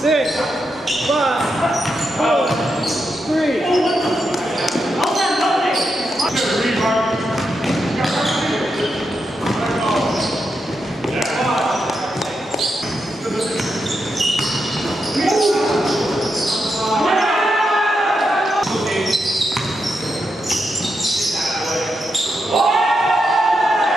四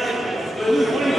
Amém.